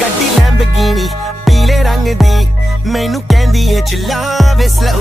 ਗੱਡੀ ਲੈਂਬਗੀਨੀ ਪੀਲੇ ਰੰਗ ਦੀ ਮੈਨੂੰ ਕਹਿੰਦੀ ਏ ਚਲਾਵੇ ਸਲੋ